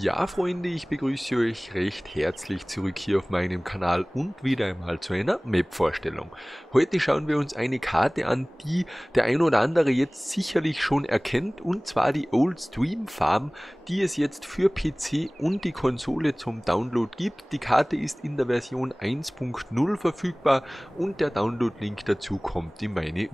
Ja, Freunde, ich begrüße euch recht herzlich zurück hier auf meinem Kanal und wieder einmal zu einer Map-Vorstellung. Heute schauen wir uns eine Karte an, die der ein oder andere jetzt sicherlich schon erkennt, und zwar die Old Stream Farm, die es jetzt für PC und die Konsole zum Download gibt. Die Karte ist in der Version 1.0 verfügbar und der Download-Link dazu kommt in meine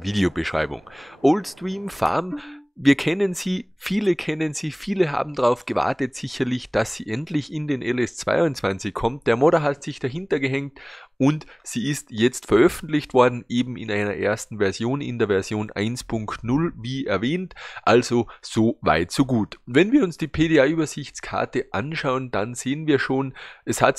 Videobeschreibung. Old Stream Farm wir kennen sie, viele kennen sie, viele haben darauf gewartet sicherlich, dass sie endlich in den LS22 kommt. Der Modder hat sich dahinter gehängt und sie ist jetzt veröffentlicht worden, eben in einer ersten Version, in der Version 1.0, wie erwähnt. Also so weit, so gut. Wenn wir uns die PDA-Übersichtskarte anschauen, dann sehen wir schon, es hat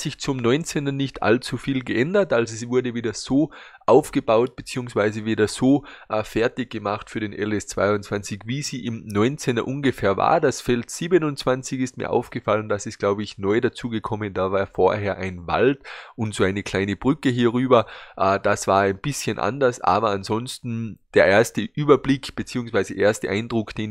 sich zum 19er nicht allzu viel geändert, also sie wurde wieder so aufgebaut bzw. wieder so äh, fertig gemacht für den LS22, wie sie im 19er ungefähr war. Das Feld 27 ist mir aufgefallen, das ist glaube ich neu dazugekommen, da war vorher ein Wald und so eine kleine Brücke hier rüber. Äh, das war ein bisschen anders, aber ansonsten der erste Überblick bzw. erste Eindruck, den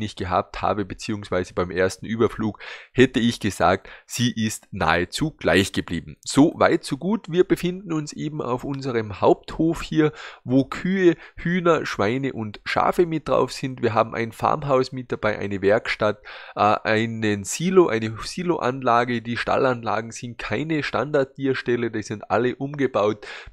ich gehabt habe, bzw. beim ersten Überflug, hätte ich gesagt, sie ist nahezu gleich geblieben. So weit, so gut. Wir befinden uns eben auf unserem Haupthof hier, wo Kühe, Hühner, Schweine und Schafe mit drauf sind. Wir haben ein Farmhaus mit dabei, eine Werkstatt, äh, einen Silo, eine Siloanlage. Die Stallanlagen sind keine Standardtierstelle, die sind alle umgebaut,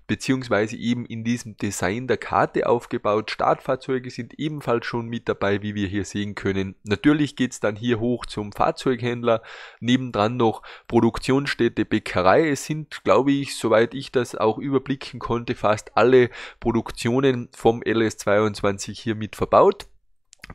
bzw. eben in diesem Design der Karte aufgebaut. Start Privatfahrzeuge sind ebenfalls schon mit dabei, wie wir hier sehen können. Natürlich geht es dann hier hoch zum Fahrzeughändler, nebendran noch Produktionsstätte, Bäckerei. Es sind, glaube ich, soweit ich das auch überblicken konnte, fast alle Produktionen vom LS22 hier mit verbaut.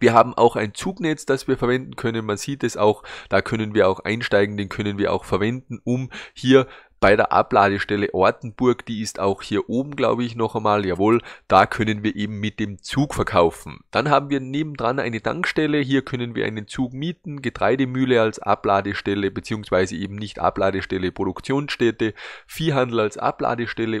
Wir haben auch ein Zugnetz, das wir verwenden können. Man sieht es auch, da können wir auch einsteigen, den können wir auch verwenden, um hier bei der Abladestelle Ortenburg, die ist auch hier oben, glaube ich, noch einmal, jawohl, da können wir eben mit dem Zug verkaufen. Dann haben wir nebendran eine Tankstelle, hier können wir einen Zug mieten, Getreidemühle als Abladestelle, beziehungsweise eben nicht Abladestelle, Produktionsstätte, Viehhandel als Abladestelle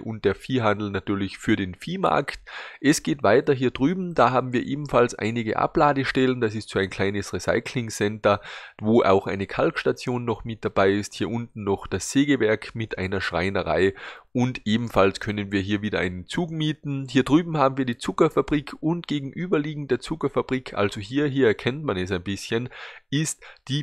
und der Viehhandel natürlich für den Viehmarkt. Es geht weiter hier drüben, da haben wir ebenfalls einige Abladestellen, das ist so ein kleines Recycling Center, wo auch eine Kalkstation noch mit dabei ist, hier unten noch das Sägewerk mit einer Schreinerei und ebenfalls können wir hier wieder einen Zug mieten. Hier drüben haben wir die Zuckerfabrik und gegenüberliegend der Zuckerfabrik, also hier, hier erkennt man es ein bisschen, ist die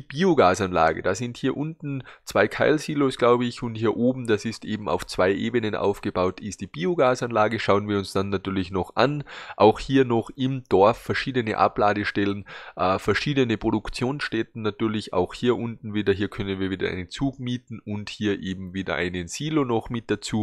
Biogasanlage. Da sind hier unten zwei Keilsilos, glaube ich, und hier oben, das ist eben auf zwei Ebenen aufgebaut, ist die Biogasanlage. Schauen wir uns dann natürlich noch an. Auch hier noch im Dorf verschiedene Abladestellen, äh, verschiedene Produktionsstätten natürlich. Auch hier unten wieder, hier können wir wieder einen Zug mieten und hier eben wieder einen Silo noch mit dazu.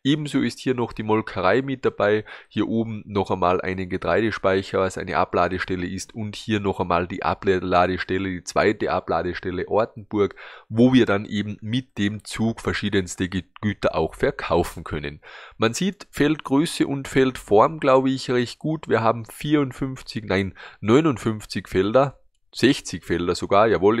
Ebenso ist hier noch die Molkerei mit dabei. Hier oben noch einmal einen Getreidespeicher, was eine Abladestelle ist und hier noch einmal die Abladestelle, die zweite Abladestelle Ortenburg, wo wir dann eben mit dem Zug verschiedenste Güter auch verkaufen können. Man sieht Feldgröße und Feldform, glaube ich, recht gut. Wir haben 54, nein, 59 Felder 60 Felder sogar, jawohl,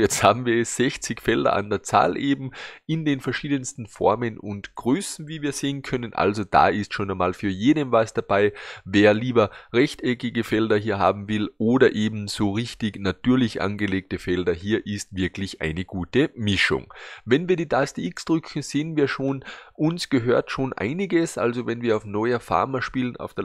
jetzt haben wir 60 Felder an der Zahl eben in den verschiedensten Formen und Größen, wie wir sehen können. Also da ist schon einmal für jeden was dabei, wer lieber rechteckige Felder hier haben will oder eben so richtig natürlich angelegte Felder. Hier ist wirklich eine gute Mischung. Wenn wir die Taste X drücken, sehen wir schon, uns gehört schon einiges. Also wenn wir auf neuer Farmer spielen, auf der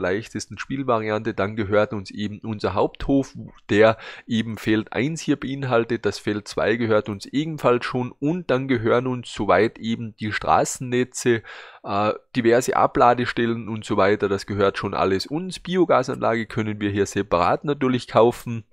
leichtesten Spielvariante, dann gehört uns eben unser Haupthof, der eben Feld 1 hier beinhaltet, das Feld 2 gehört uns ebenfalls schon und dann gehören uns soweit eben die Straßennetze, äh, diverse Abladestellen und so weiter, das gehört schon alles uns. Biogasanlage können wir hier separat natürlich kaufen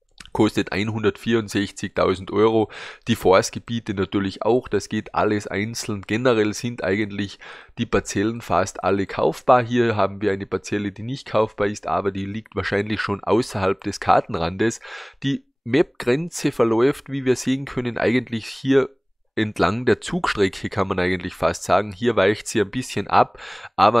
kostet 164.000 Euro. Die Forstgebiete natürlich auch, das geht alles einzeln. Generell sind eigentlich die Parzellen fast alle kaufbar. Hier haben wir eine Parzelle, die nicht kaufbar ist, aber die liegt wahrscheinlich schon außerhalb des Kartenrandes. Die Map-Grenze verläuft, wie wir sehen können, eigentlich hier entlang der Zugstrecke kann man eigentlich fast sagen. Hier weicht sie ein bisschen ab, aber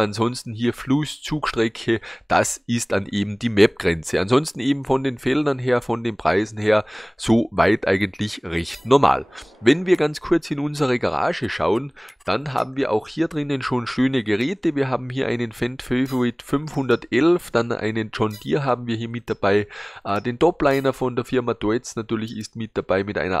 ansonsten hier Flusszugstrecke, das ist dann eben die Map-Grenze. Ansonsten eben von den Feldern her, von den Preisen her, so weit eigentlich recht normal. Wenn wir ganz kurz in unsere Garage schauen, dann haben wir auch hier drinnen schon schöne Geräte. Wir haben hier einen Fendt Favorite 511, dann einen John Deere haben wir hier mit dabei, äh, den Topliner von der Firma Deutz natürlich ist mit dabei mit einer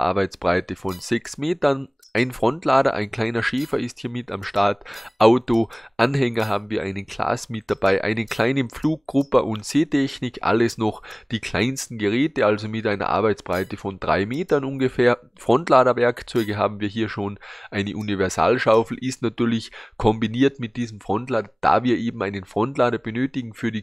Arbeitsbreite von 6 Metern Ein Frontlader, ein kleiner Schäfer ist hier mit am Start. Auto, Anhänger haben wir einen Glas mit dabei, einen kleinen Fluggrupper und Seetechnik, alles noch die kleinsten Geräte, also mit einer Arbeitsbreite von drei Metern ungefähr. Frontladerwerkzeuge haben wir hier schon. Eine Universalschaufel ist natürlich kombiniert mit diesem Frontlader, da wir eben einen Frontlader benötigen für die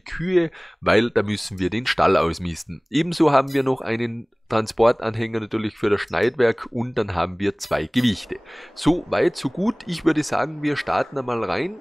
Kühe, weil da müssen wir den Stall ausmisten. Ebenso haben wir noch einen Transportanhänger natürlich für das Schneidwerk und dann haben wir zwei Gewichte. So weit, so gut. Ich würde sagen, wir starten einmal rein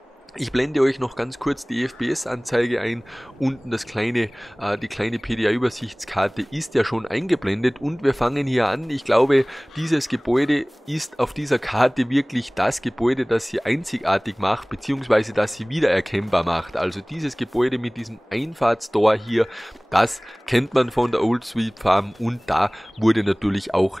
ich blende euch noch ganz kurz die FPS-Anzeige ein. Unten das kleine, äh, die kleine PDA-Übersichtskarte ist ja schon eingeblendet und wir fangen hier an. Ich glaube, dieses Gebäude ist auf dieser Karte wirklich das Gebäude, das sie einzigartig macht, beziehungsweise das sie wiedererkennbar macht. Also dieses Gebäude mit diesem Einfahrtstor hier, das kennt man von der Old Sweet Farm und da wurde natürlich auch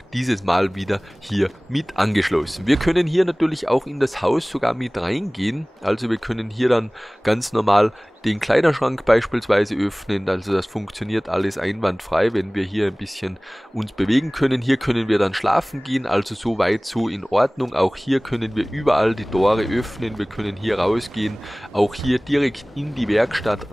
dieses Mal wieder hier mit angeschlossen. Wir können hier natürlich auch in das Haus sogar mit reingehen. Also wir können hier dann ganz normal den Kleiderschrank beispielsweise öffnen. Also das funktioniert alles einwandfrei, wenn wir hier ein bisschen uns bewegen können. Hier können wir dann schlafen gehen, also so weit so in Ordnung. Auch hier können wir überall die Tore öffnen. Wir können hier rausgehen, auch hier direkt in die Werkstatt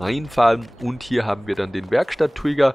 reinfahren und hier haben wir dann den Werkstatt-Trigger.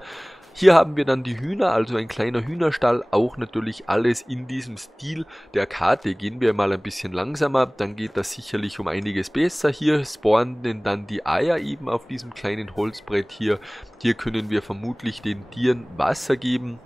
Hier haben wir dann die Hühner, also ein kleiner Hühnerstall, auch natürlich alles in diesem Stil der Karte. Gehen wir mal ein bisschen langsamer, dann geht das sicherlich um einiges besser. Hier spawnen dann die Eier eben auf diesem kleinen Holzbrett hier. Hier können wir vermutlich den Tieren Wasser geben.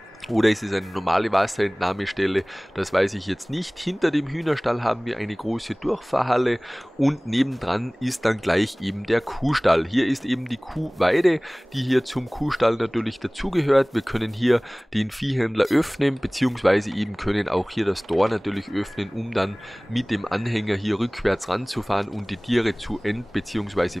Oder ist es eine normale Wasserentnahmestelle? Das weiß ich jetzt nicht. Hinter dem Hühnerstall haben wir eine große Durchfahrhalle und nebendran ist dann gleich eben der Kuhstall. Hier ist eben die Kuhweide, die hier zum Kuhstall natürlich dazugehört. Wir können hier den Viehhändler öffnen, beziehungsweise eben können auch hier das Tor natürlich öffnen, um dann mit dem Anhänger hier rückwärts ranzufahren und die Tiere zu ent- bzw.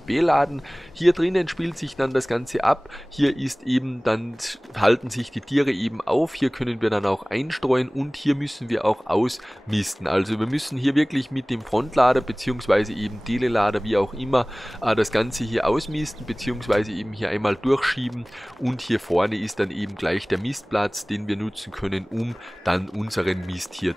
beladen. Hier drinnen spielt sich dann das Ganze ab. Hier ist eben dann, halten sich die Tiere eben auf. Hier können wir dann auch einstreuen und hier müssen wir auch ausmisten. Also wir müssen hier wirklich mit dem Frontlader bzw. eben Telelader, wie auch immer, äh, das Ganze hier ausmisten bzw. eben hier einmal durchschieben und hier vorne ist dann eben gleich der Mistplatz, den wir nutzen können, um dann unseren Mist hier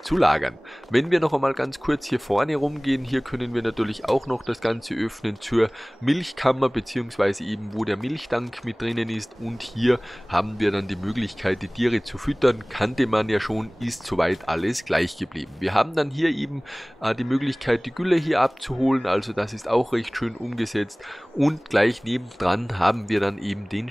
zu lagern. Wenn wir noch einmal ganz kurz hier vorne rumgehen, hier können wir natürlich auch noch das Ganze öffnen zur Milchkammer bzw. eben wo der Milchtank mit drinnen ist und hier haben wir dann die Möglichkeit, die Tiere zu füttern, kannte man ja schon, ist soweit alles gleich geblieben. Wir haben dann hier eben äh, die Möglichkeit, die Gülle hier abzuholen, also das ist auch recht schön umgesetzt. Und gleich nebendran haben wir dann eben den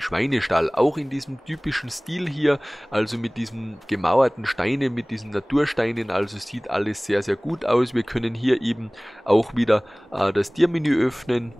Schweinestall, auch in diesem typischen Stil hier, also mit diesen gemauerten Steinen, mit diesen Natursteinen, also sieht alles sehr, sehr gut aus. Wir können hier eben auch wieder äh, das Tiermenü öffnen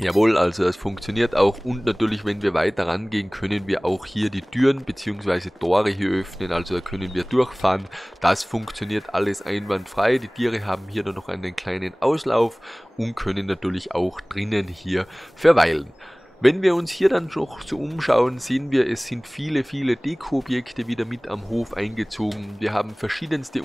Jawohl, also es funktioniert auch und natürlich, wenn wir weiter rangehen, können wir auch hier die Türen bzw. Tore hier öffnen, also da können wir durchfahren. Das funktioniert alles einwandfrei. Die Tiere haben hier dann noch einen kleinen Auslauf und können natürlich auch drinnen hier verweilen. Wenn wir uns hier dann noch so umschauen, sehen wir, es sind viele, viele Deko-Objekte wieder mit am Hof eingezogen. Wir haben verschiedenste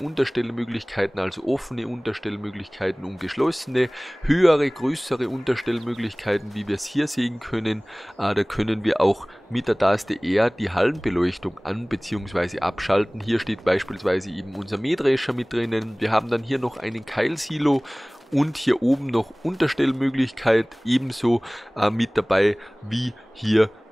Unterstellmöglichkeiten, also offene Unterstellmöglichkeiten und geschlossene, höhere, größere Unterstellmöglichkeiten, wie wir es hier sehen können. Äh, da können wir auch mit der Taste R die Hallenbeleuchtung an- bzw. abschalten. Hier steht beispielsweise eben unser Mähdrescher mit drinnen. Wir haben dann hier noch einen Keilsilo und hier oben noch Unterstellmöglichkeit ebenso äh, mit dabei wie hier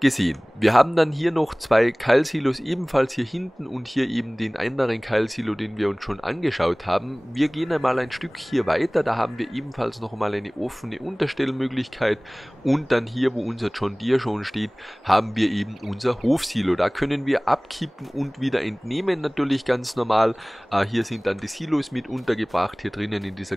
gesehen. Wir haben dann hier noch zwei Keilsilos ebenfalls hier hinten und hier eben den anderen Keilsilo, den wir uns schon angeschaut haben. Wir gehen einmal ein Stück hier weiter, da haben wir ebenfalls noch mal eine offene Unterstellmöglichkeit und dann hier, wo unser John Deere schon steht, haben wir eben unser Hofsilo. Da können wir abkippen und wieder entnehmen, natürlich ganz normal. Äh, hier sind dann die Silos mit untergebracht, hier drinnen in dieser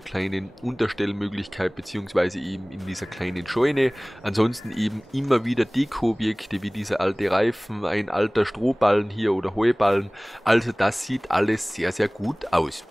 kleinen Unterstellmöglichkeit, beziehungsweise eben in dieser kleinen Scheune. Ansonsten eben immer wieder Deko, wir Objekte wie diese alte Reifen, ein alter Strohballen hier oder Heuballen. Also das sieht alles sehr, sehr gut aus.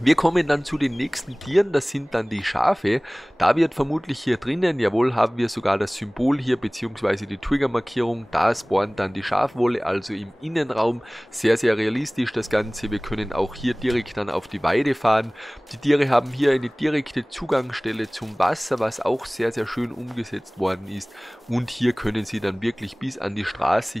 Wir kommen dann zu den nächsten Tieren, das sind dann die Schafe. Da wird vermutlich hier drinnen, jawohl, haben wir sogar das Symbol hier, beziehungsweise die Triggermarkierung. Da spawnt dann die Schafwolle, also im Innenraum. Sehr, sehr realistisch das Ganze. Wir können auch hier direkt dann auf die Weide fahren. Die Tiere haben hier eine direkte Zugangsstelle zum Wasser, was auch sehr, sehr schön umgesetzt worden ist. Und hier können sie dann wirklich bis an die Straße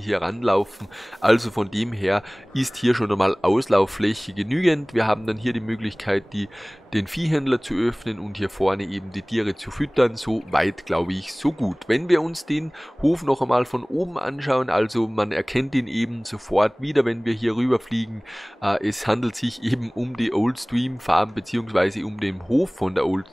hier ranlaufen. Also von dem her ist hier schon einmal Auslauffläche genügend. Wir haben dann hier die Möglichkeit, Möglichkeit, die, den Viehhändler zu öffnen und hier vorne eben die Tiere zu füttern. So weit, glaube ich, so gut. Wenn wir uns den Hof noch einmal von oben anschauen, also man erkennt ihn eben sofort wieder, wenn wir hier rüberfliegen. Äh, es handelt sich eben um die Old Stream Farm beziehungsweise um den Hof von der Old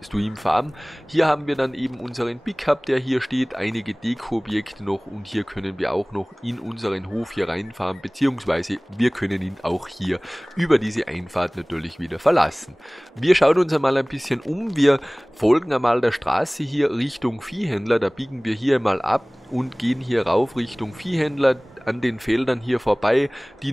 Stream Farm. Hier haben wir dann eben unseren Pickup, der hier steht, einige Deko-Objekte noch und hier können wir auch noch in unseren Hof hier reinfahren, beziehungsweise wir können ihn auch hier über diese Einfahrt natürlich wieder verlassen. Wir schauen uns einmal ein bisschen um. Wir folgen einmal der Straße hier Richtung Viehhändler. Da biegen wir hier einmal ab und gehen hier rauf Richtung Viehhändler an den Feldern hier vorbei, die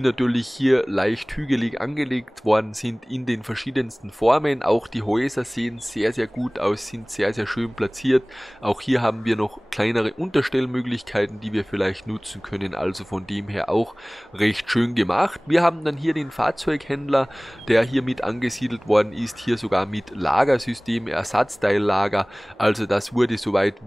natürlich hier leicht hügelig angelegt worden sind in den verschiedensten Formen. Auch die Häuser sehen sehr, sehr gut aus, sind sehr, sehr schön platziert. Auch hier haben wir noch kleinere Unterstellmöglichkeiten, die wir vielleicht nutzen können. Also von dem her auch recht schön gemacht. Wir haben dann hier den Fahrzeughändler, der hier mit angesiedelt worden ist, hier sogar mit Lagersystem, Ersatzteillager. Also das wurde soweit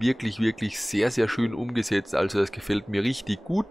wirklich, wirklich sehr, sehr schön umgesetzt. Also das gefällt mir richtig gut.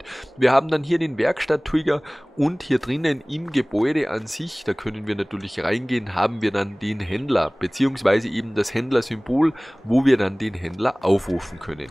Haben dann hier den Werkstatt-Trigger und hier drinnen im Gebäude an sich, da können wir natürlich reingehen, haben wir dann den Händler, beziehungsweise eben das Händlersymbol, wo wir dann den Händler aufrufen können.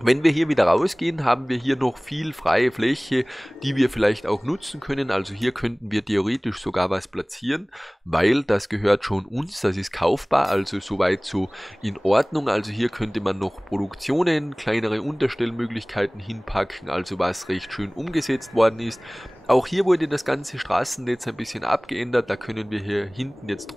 Wenn wir hier wieder rausgehen, haben wir hier noch viel freie Fläche, die wir vielleicht auch nutzen können. Also hier könnten wir theoretisch sogar was platzieren, weil das gehört schon uns, das ist kaufbar, also soweit so in Ordnung. Also hier könnte man noch Produktionen, kleinere Unterstellmöglichkeiten hinpacken, also was recht schön umgesetzt worden ist. Auch hier wurde das ganze Straßennetz ein bisschen abgeändert, da können wir hier hinten jetzt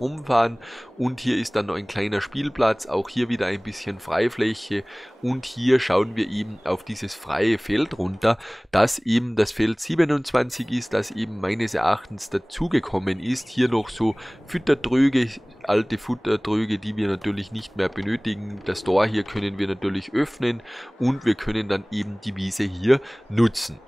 rumfahren. Und hier ist dann noch ein kleiner Spielplatz, auch hier wieder ein bisschen Freifläche. Und hier schauen wir eben auf dieses freie Feld runter, das eben das Feld 27 ist, das eben meines Erachtens dazugekommen ist, hier noch so Füttertröge, alte Futtertröge, die wir natürlich nicht mehr benötigen, das Tor hier können wir natürlich öffnen. Und wir können dann eben die Wiese hier nutzen.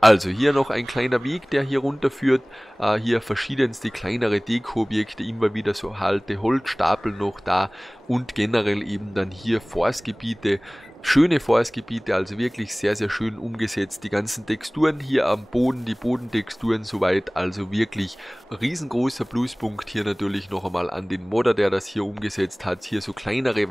Also hier noch ein kleiner Weg, der hier runterführt. Äh, hier verschiedenste kleinere Deko-Objekte, immer wieder so alte Holzstapel noch da und generell eben dann hier Forstgebiete, Schöne Forstgebiete, also wirklich sehr, sehr schön umgesetzt. Die ganzen Texturen hier am Boden, die Bodentexturen soweit, also wirklich riesengroßer Pluspunkt hier natürlich noch einmal an den Modder, der das hier umgesetzt hat. Hier so kleinere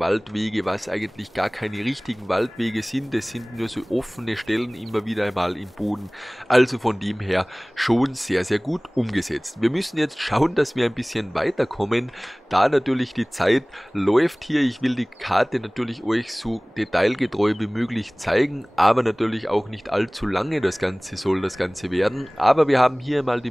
Waldwege, was eigentlich gar keine richtigen Waldwege sind. Es sind nur so offene Stellen immer wieder einmal im Boden. Also von dem her schon sehr, sehr gut umgesetzt. Wir müssen jetzt schauen, dass wir ein bisschen weiterkommen, da natürlich die Zeit läuft hier. Ich will die Karte natürlich euch so detailgetreu detailgetreu wie möglich zeigen, aber natürlich auch nicht allzu lange das Ganze soll das Ganze werden. Aber wir haben hier mal die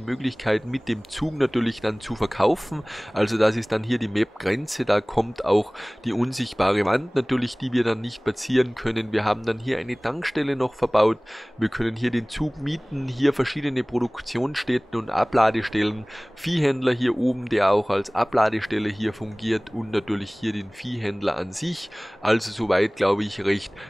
Möglichkeit mit dem Zug natürlich dann zu verkaufen. Also das ist dann hier die Map-Grenze, da kommt auch die unsichtbare Wand natürlich, die wir dann nicht platzieren können. Wir haben dann hier eine Tankstelle noch verbaut. Wir können hier den Zug mieten, hier verschiedene Produktionsstätten und Abladestellen. Viehhändler hier oben, der auch als Abladestelle hier fungiert und natürlich hier den Viehhändler an sich. Also soweit glaube ich recht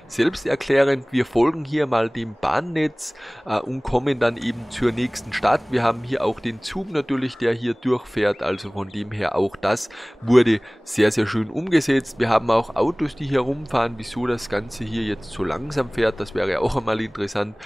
selbsterklärend. Wir folgen hier mal dem Bahnnetz äh, und kommen dann eben zur nächsten Stadt. Wir haben hier auch den Zug natürlich, der hier durchfährt. Also von dem her auch das wurde sehr, sehr schön umgesetzt. Wir haben auch Autos, die hier rumfahren. Wieso das Ganze hier jetzt so langsam fährt, das wäre auch einmal interessant.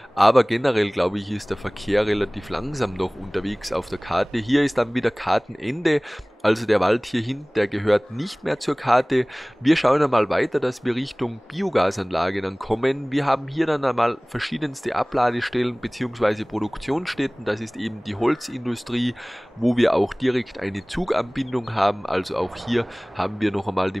Aber generell glaube ich, ist der Verkehr relativ langsam noch unterwegs auf der Karte. Hier ist dann wieder Kartenende. Also der Wald hier hinten, der gehört nicht mehr zur Karte. Wir schauen einmal weiter, dass wir Richtung Biogasanlage dann kommen. Wir haben hier dann einmal verschiedenste Abladestellen bzw. Produktionsstätten. Das ist eben die Holzindustrie, wo wir auch direkt eine Zuganbindung haben. Also auch hier haben wir noch einmal die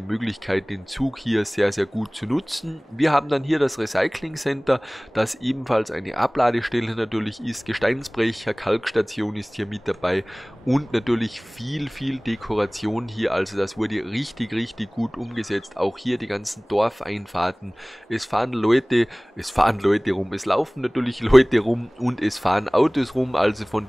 Möglichkeit, den Zug hier sehr, sehr gut zu nutzen. Wir haben dann hier das Recycling Center, das ebenfalls eine eine Abladestelle natürlich ist, Gesteinsbrecher, Kalkstation ist hier mit dabei und natürlich viel, viel Dekoration hier, also das wurde richtig, richtig gut umgesetzt, auch hier die ganzen Dorfeinfahrten, es fahren Leute, es fahren Leute rum, es laufen natürlich Leute rum und es fahren Autos rum, also von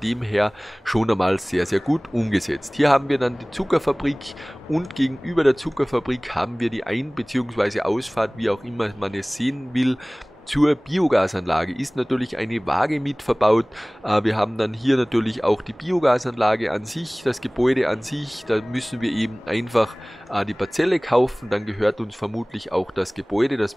dem her schon einmal sehr, sehr gut umgesetzt. Hier haben wir dann die Zuckerfabrik und gegenüber der Zuckerfabrik haben wir die Ein- bzw. Ausfahrt, wie auch immer man es sehen will, zur Biogasanlage ist natürlich eine Waage mit verbaut. Äh, wir haben dann hier natürlich auch die Biogasanlage an sich, das Gebäude an sich. Da müssen wir eben einfach äh, die Parzelle kaufen. Dann gehört uns vermutlich auch das Gebäude. Das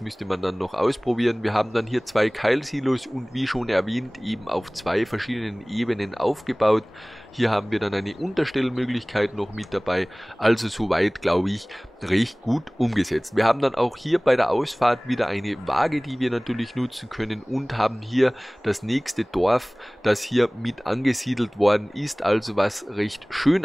müsste man dann noch ausprobieren. Wir haben dann hier zwei Keilsilos und wie schon erwähnt eben auf zwei verschiedenen Ebenen aufgebaut. Hier haben wir dann eine Unterstellmöglichkeit noch mit dabei. Also soweit glaube ich recht gut umgesetzt. Wir haben dann auch hier bei der Ausfahrt wieder eine Waage, die wir natürlich nutzen können und haben hier das nächste Dorf, das hier mit angesiedelt worden ist, also was recht schön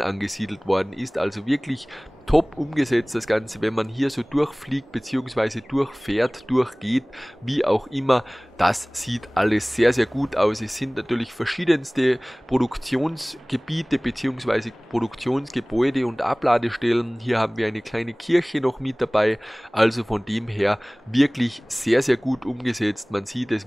angesiedelt worden ist, also wirklich top umgesetzt, das Ganze, wenn man hier so durchfliegt bzw. durchfährt, durchgeht, wie auch immer. Das sieht alles sehr, sehr gut aus. Es sind natürlich verschiedenste Produktionsgebiete bzw. Produktionsgebäude und Abladestellen. Hier haben wir eine kleine Kirche noch mit dabei. Also von dem her wirklich sehr, sehr gut umgesetzt. Man sieht es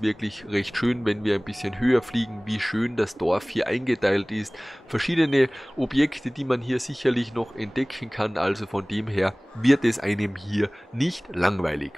wirklich recht schön, wenn wir ein bisschen höher fliegen, wie schön das Dorf hier eingeteilt ist. Verschiedene Objekte, die man hier sicherlich noch entdecken kann also von dem her wird es einem hier nicht langweilig.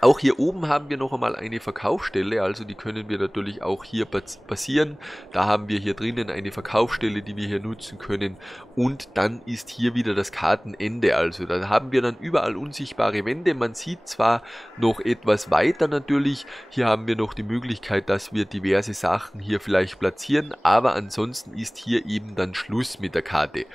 Auch hier oben haben wir noch einmal eine Verkaufsstelle, also die können wir natürlich auch hier passieren. Da haben wir hier drinnen eine Verkaufsstelle, die wir hier nutzen können und dann ist hier wieder das Kartenende, also da haben wir dann überall unsichtbare Wände. Man sieht zwar noch etwas weiter natürlich, hier haben wir noch die Möglichkeit, dass wir diverse Sachen hier vielleicht platzieren, aber ansonsten ist hier eben dann Schluss mit der Karte.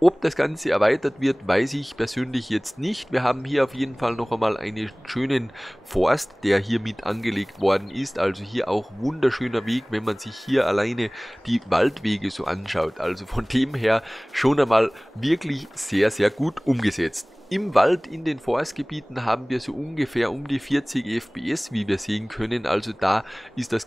Ob das Ganze erweitert wird, weiß ich persönlich jetzt nicht. Wir haben hier auf jeden Fall noch einmal einen schönen Forst, der hier mit angelegt worden ist. Also hier auch wunderschöner Weg, wenn man sich hier alleine die Waldwege so anschaut. Also von dem her schon einmal wirklich sehr, sehr gut umgesetzt. Im Wald in den Forstgebieten haben wir so ungefähr um die 40 FPS, wie wir sehen können. Also da ist das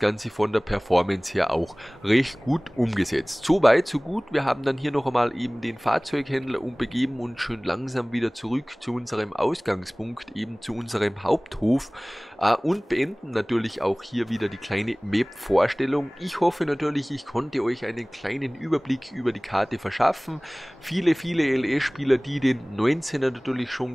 Ganze von der Performance her auch recht gut umgesetzt. So weit, so gut. Wir haben dann hier noch einmal eben den Fahrzeughändler und begeben uns schön langsam wieder zurück zu unserem Ausgangspunkt, eben zu unserem Haupthof äh, und beenden natürlich auch hier wieder die kleine Map-Vorstellung. Ich hoffe natürlich, ich konnte euch einen kleinen Überblick über die Karte verschaffen. Viele, viele LE-Spieler, die den 19er natürlich schon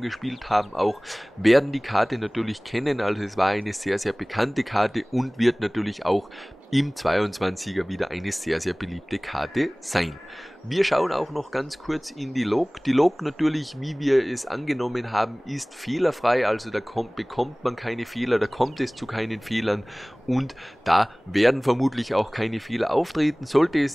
gespielt haben, auch werden die Karte natürlich kennen. Also es war eine sehr, sehr bekannte Karte und wird natürlich auch im 22er wieder eine sehr, sehr beliebte Karte sein. Wir schauen auch noch ganz kurz in die Log. Die Log natürlich, wie wir es angenommen haben, ist fehlerfrei, also da kommt, bekommt man keine Fehler, da kommt es zu keinen Fehlern und da werden vermutlich auch keine Fehler auftreten. Sollte es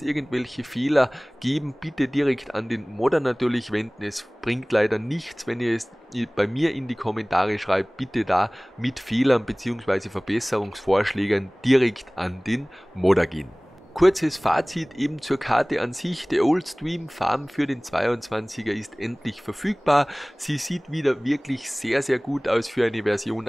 irgendwelche Fehler geben, bitte direkt an den Modder natürlich wenden. Es bringt leider nichts, wenn ihr es bei mir in die Kommentare schreibt, bitte da mit Fehlern bzw. Verbesserungsvorschlägen direkt an den Modder gehen. Kurzes Fazit eben zur Karte an sich. Der Old Stream Farm für den 22er ist endlich verfügbar. Sie sieht wieder wirklich sehr, sehr gut aus für eine Version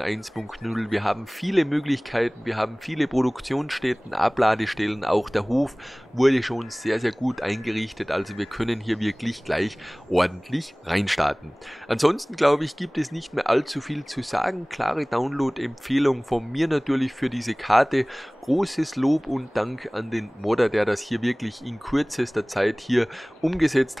1.0. Wir haben viele Möglichkeiten, wir haben viele Produktionsstätten, Abladestellen. Auch der Hof wurde schon sehr, sehr gut eingerichtet. Also wir können hier wirklich gleich ordentlich reinstarten. Ansonsten glaube ich, gibt es nicht mehr allzu viel zu sagen. Klare Download-Empfehlung von mir natürlich für diese Karte. Großes Lob und Dank an den Modder, der das hier wirklich in kürzester Zeit hier umgesetzt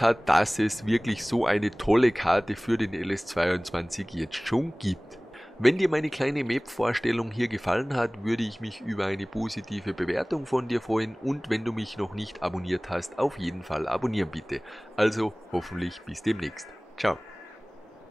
hat, dass es wirklich so eine tolle Karte für den LS22 jetzt schon gibt. Wenn dir meine kleine Map-Vorstellung hier gefallen hat, würde ich mich über eine positive Bewertung von dir freuen und wenn du mich noch nicht abonniert hast, auf jeden Fall abonnieren bitte. Also hoffentlich bis demnächst. Ciao.